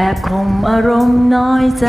แอบคมอารมณ์น้อยใจ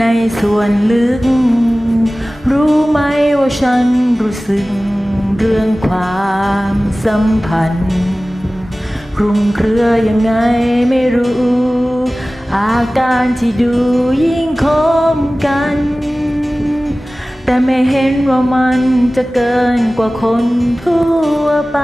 ในส่วนลึก รู้ไหมว่าฉันรู้สึกเรื่องความสัมพันธ์คลุมเครือยังไงไม่รู้ อาการที่ดูยิ่งคมกัน แต่ไม่เห็นว่ามันจะเกินกว่าคนทั่วไป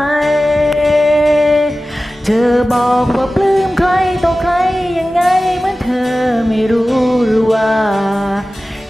เธอบอกว่า รู้รว่า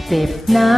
เจ็บนะ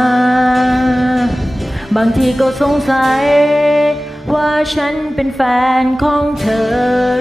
บางทีก็สงสัย ว่าฉันเป็นแฟนของเธอ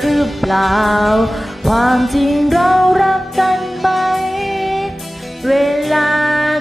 หรือเปล่า ความจริงเรารักกันไหม เวลา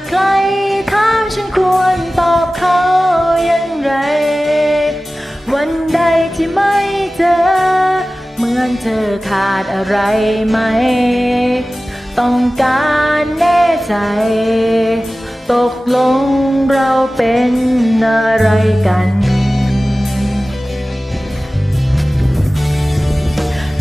ใครถามฉันควรตอบเขาอย่างไร วันใดที่ไม่เจอ เหมือนเธอขาดอะไรไหม ต้องการแน่ใจ ตกลงเราเป็นอะไรกัน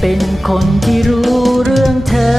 เป็นคนที่รู้เรื่องเธอ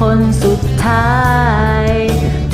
คนสุดท้าย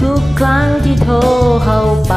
ทุกครั้งที่โทรเข้าไป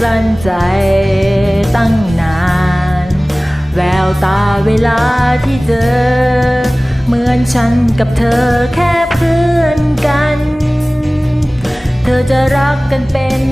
กลั้นใจตั้งนาน แววตาเวลาที่เจอ เหมือนฉันกับเธอแค่เพื่อนกัน เธอจะรักกันเป็น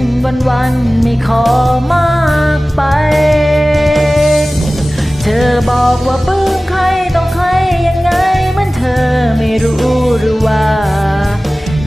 วันๆไม่ขอมากไป เธอบอกว่าปลื้มใครต้องใครยังไงเหมันเธอไม่รู้หรือว่า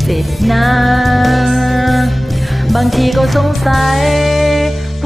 เจ็บนะบางทีก็สงสัย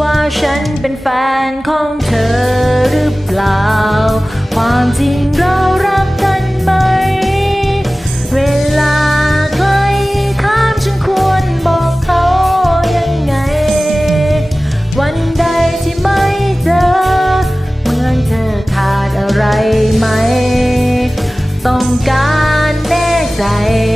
ว่าฉันเป็นแฟนของเธอ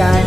กัน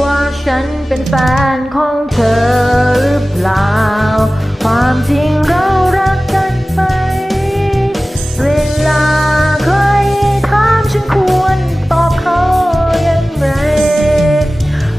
ว่าฉันเป็นแฟนของเธอหรือเปล่า ความจริงเรารักกันไหม เวลาใครถามฉันควรตอบเขาอย่างไร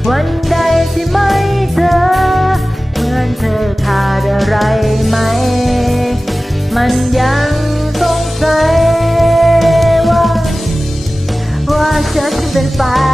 วันใดที่ไม่เจอ เหมือนเธอขาดอะไรไหม มันยังสงสัยว่า ว่าฉันเป็นแฟน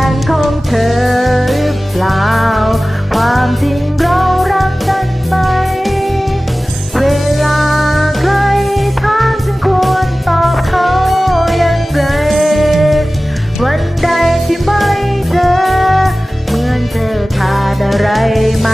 ไหม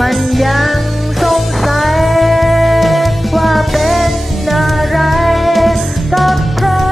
มันยังสงสัย ว่าเป็นอะไรกับเธอ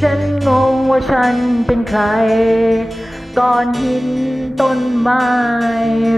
ฉันงงว่าฉันเป็นใครก้อนหินต้นไม้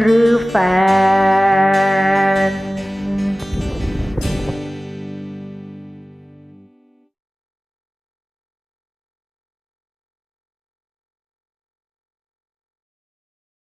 หรือแฟน